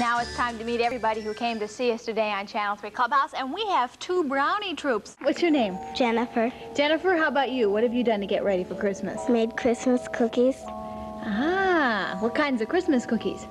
Now it's time to meet everybody who came to see us today on Channel 3 Clubhouse, and we have two brownie troops. What's your name? Jennifer Jennifer, how about you? What have you done to get ready for Christmas? made Christmas cookies. Ah, what kinds of Christmas cookies?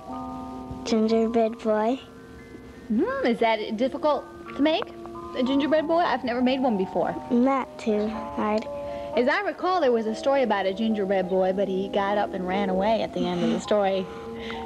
Gingerbread boy. Hmm, is that difficult to make? A gingerbread boy? I've never made one before. Not too hard. As I recall, there was a story about a gingerbread boy, but he got up and ran away at the end of the story.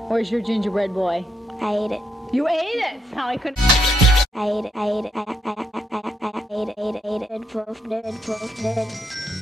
Where's your gingerbread boy? I ate it. You ate it! How I couldn't. I ate it. I ate it. I, I, I, I, I ate it. Ate it. Ate it. Ate it. Ate it. Ate it. Ate it.